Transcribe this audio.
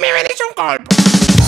me venís un colpo.